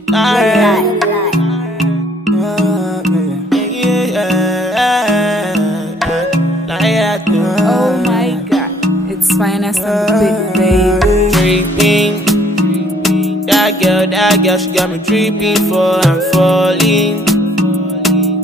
the car. Oh my god, it's finest and big baby. Dreaming, that girl, that girl, she got me dreaming for I'm falling.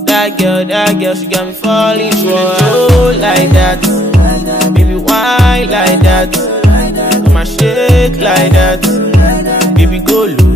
That girl, that girl, she got me falling for. Oh, like that, baby, why like that? Do my shake like that, baby, go low.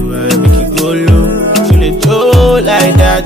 like that.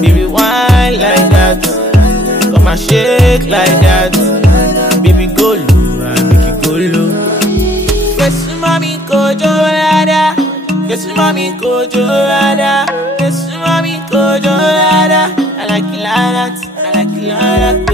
Baby, wine like that. Come and shake like that. Baby, go low, I make you go low. Yes, mommy, go jo rada. Yes, mommy, go jo rada. Yes, mommy, go jo rada. I like it like that. I like it like that.